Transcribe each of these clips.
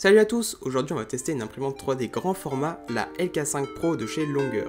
Salut à tous, aujourd'hui on va tester une imprimante 3D grand format, la LK5 Pro de chez Longer.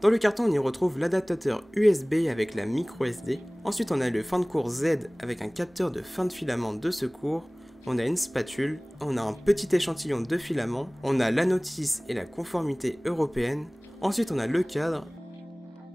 Dans le carton, on y retrouve l'adaptateur USB avec la micro SD. Ensuite, on a le fin de cours Z avec un capteur de fin de filament de secours. On a une spatule, on a un petit échantillon de filament, on a la notice et la conformité européenne. Ensuite, on a le cadre,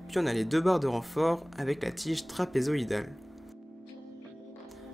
puis on a les deux barres de renfort avec la tige trapézoïdale.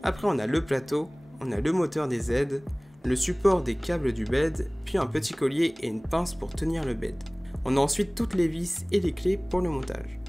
Après, on a le plateau, on a le moteur des Z, le support des câbles du bed, puis un petit collier et une pince pour tenir le bed. On a ensuite toutes les vis et les clés pour le montage.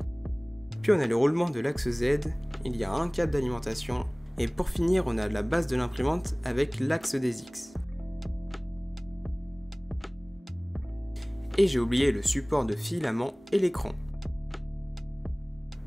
Puis on a le roulement de l'axe Z, il y a un câble d'alimentation, et pour finir on a la base de l'imprimante avec l'axe des X. Et j'ai oublié le support de filament et l'écran.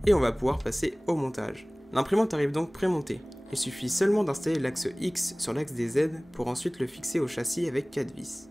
Et on va pouvoir passer au montage. L'imprimante arrive donc prémontée. Il suffit seulement d'installer l'axe X sur l'axe des Z pour ensuite le fixer au châssis avec 4 vis.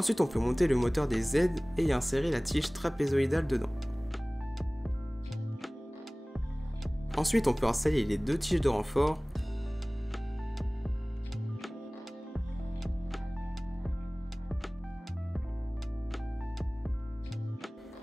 Ensuite, on peut monter le moteur des Z et y insérer la tige trapézoïdale dedans. Ensuite, on peut installer les deux tiges de renfort.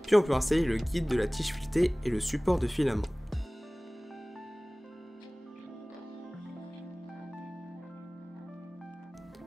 Puis on peut installer le guide de la tige filetée et le support de filament.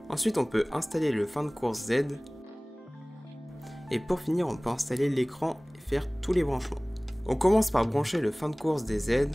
Ensuite, on peut installer le fin de course Z. Et pour finir, on peut installer l'écran et faire tous les branchements. On commence par brancher le fin de course des Z,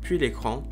puis l'écran.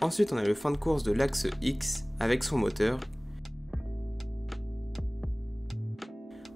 Ensuite, on a le fin de course de l'axe X avec son moteur.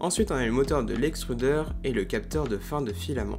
Ensuite, on a le moteur de l'extrudeur et le capteur de fin de filament.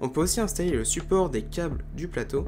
On peut aussi installer le support des câbles du plateau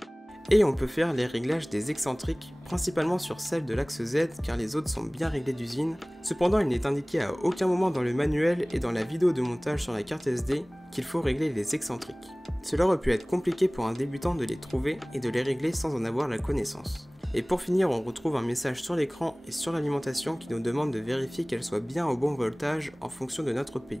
Et on peut faire les réglages des excentriques, principalement sur celle de l'axe Z car les autres sont bien réglés d'usine. Cependant il n'est indiqué à aucun moment dans le manuel et dans la vidéo de montage sur la carte SD qu'il faut régler les excentriques. Cela aurait pu être compliqué pour un débutant de les trouver et de les régler sans en avoir la connaissance. Et pour finir, on retrouve un message sur l'écran et sur l'alimentation qui nous demande de vérifier qu'elle soit bien au bon voltage en fonction de notre pays.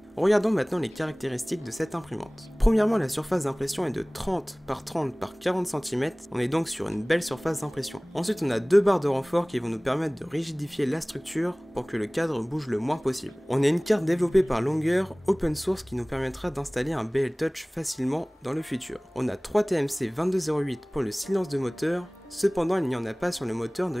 Regardons maintenant les caractéristiques de cette imprimante. Premièrement, la surface d'impression est de 30 par 30 par 40 cm, on est donc sur une belle surface d'impression. Ensuite, on a deux barres de renfort qui vont nous permettre de rigidifier la structure pour que le cadre bouge le moins possible. On a une carte développée par Longer, open source, qui nous permettra d'installer un BL Touch facilement dans le futur. On a 3 TMC 2208 pour le silence de moteur, cependant il n'y en a pas sur le moteur de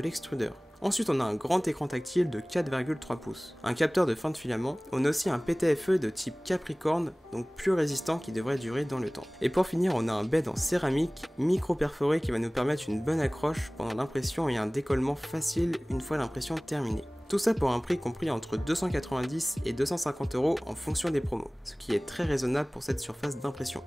l'extrudeur. Ensuite, on a un grand écran tactile de 4,3 pouces, un capteur de fin de filament, on a aussi un PTFE de type Capricorn, donc plus résistant qui devrait durer dans le temps. Et pour finir, on a un bed en céramique micro-perforé qui va nous permettre une bonne accroche pendant l'impression et un décollement facile une fois l'impression terminée. Tout ça pour un prix compris entre 290 et 250 euros en fonction des promos, ce qui est très raisonnable pour cette surface d'impression.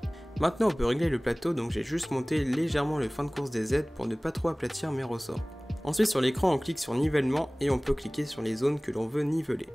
Maintenant on peut régler le plateau donc j'ai juste monté légèrement le fin de course des Z pour ne pas trop aplatir mes ressorts. Ensuite sur l'écran on clique sur nivellement et on peut cliquer sur les zones que l'on veut niveler.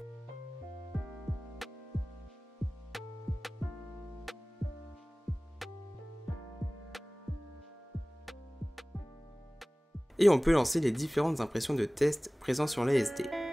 Et on peut lancer les différentes impressions de test présentes sur l'ASD.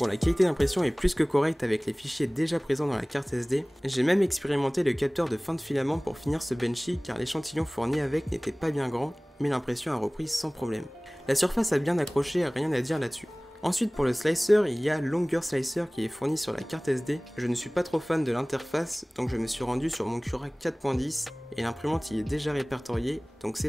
Bon, la qualité d'impression est plus que correcte avec les fichiers déjà présents dans la carte SD. J'ai même expérimenté le capteur de fin de filament pour finir ce Benchy car l'échantillon fourni avec n'était pas bien grand, mais l'impression a repris sans problème. La surface a bien accroché, rien à dire là-dessus. Ensuite pour le slicer, il y a Longer Slicer qui est fourni sur la carte SD. Je ne suis pas trop fan de l'interface, donc je me suis rendu sur mon Cura 4.10 et l'imprimante y est déjà répertoriée, donc c'est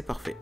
parfait.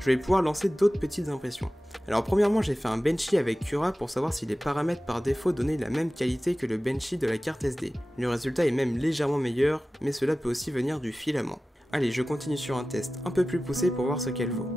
je vais pouvoir lancer d'autres petites impressions. Alors premièrement j'ai fait un Benchy avec Cura pour savoir si les paramètres par défaut donnaient la même qualité que le Benchy de la carte SD. Le résultat est même légèrement meilleur, mais cela peut aussi venir du filament. Allez, je continue sur un test un peu plus poussé pour voir ce qu'elle vaut.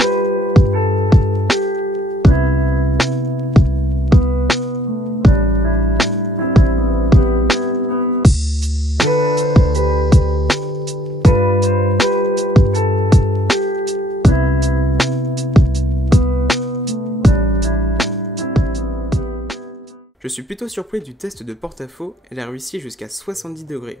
Suis plutôt surpris du test de porte-à-faux, elle a réussi jusqu'à 70 degrés.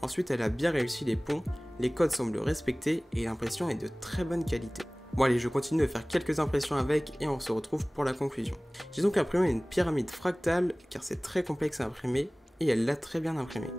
Ensuite, elle a bien réussi les ponts, les codes semblent respectés et l'impression est de très bonne qualité. Bon allez, je continue de faire quelques impressions avec et on se retrouve pour la conclusion. J'ai donc imprimé une pyramide fractale car c'est très complexe à imprimer et elle l'a très bien imprimée.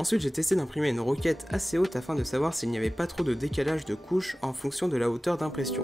Ensuite, j'ai testé d'imprimer une roquette assez haute afin de savoir s'il n'y avait pas trop de décalage de couches en fonction de la hauteur d'impression.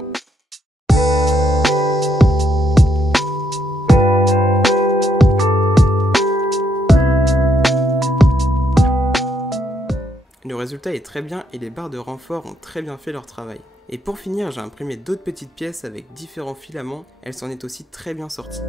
Le résultat est très bien et les barres de renfort ont très bien fait leur travail. Et pour finir, j'ai imprimé d'autres petites pièces avec différents filaments, elles s'en est aussi très bien sorties.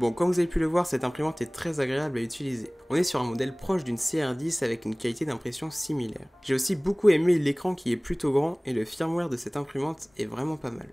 Bon, comme vous avez pu le voir, cette imprimante est très agréable à utiliser. On est sur un modèle proche d'une CR10 avec une qualité d'impression similaire. J'ai aussi beaucoup aimé l'écran qui est plutôt grand et le firmware de cette imprimante est vraiment pas mal.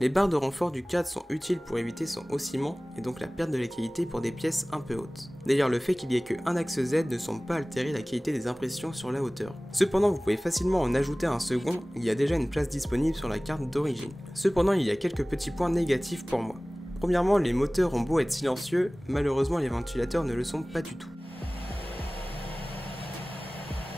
Les barres de renfort du cadre sont utiles pour éviter son oscillement et donc la perte de la qualité pour des pièces un peu hautes. D'ailleurs le fait qu'il y ait qu'un axe Z ne semble pas altérer la qualité des impressions sur la hauteur. Cependant vous pouvez facilement en ajouter un second, il y a déjà une place disponible sur la carte d'origine. Cependant il y a quelques petits points négatifs pour moi. Premièrement les moteurs ont beau être silencieux, malheureusement les ventilateurs ne le sont pas du tout.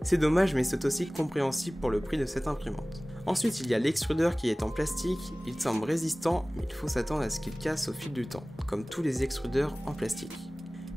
C'est dommage mais c'est aussi compréhensible pour le prix de cette imprimante. Ensuite, il y a l'extrudeur qui est en plastique, il semble résistant, mais il faut s'attendre à ce qu'il casse au fil du temps, comme tous les extrudeurs en plastique.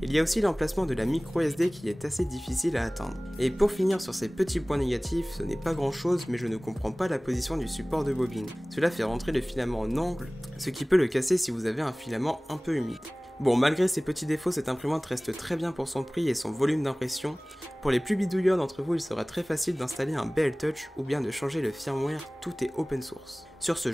Il y a aussi l'emplacement de la micro SD qui est assez difficile à atteindre. Et pour finir sur ces petits points négatifs, ce n'est pas grand chose mais je ne comprends pas la position du support de bobine. Cela fait rentrer le filament en angle, ce qui peut le casser si vous avez un filament un peu humide. Bon, malgré ces petits défauts, cette imprimante reste très bien pour son prix et son volume d'impression. Pour les plus bidouilleurs d'entre vous, il sera très facile d'installer un BL Touch ou bien de changer le firmware, tout est open source. Sur ce,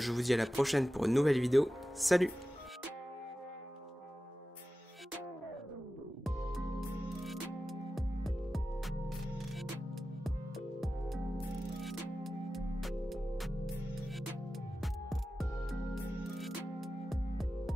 je vous dis à la prochaine pour une nouvelle vidéo, salut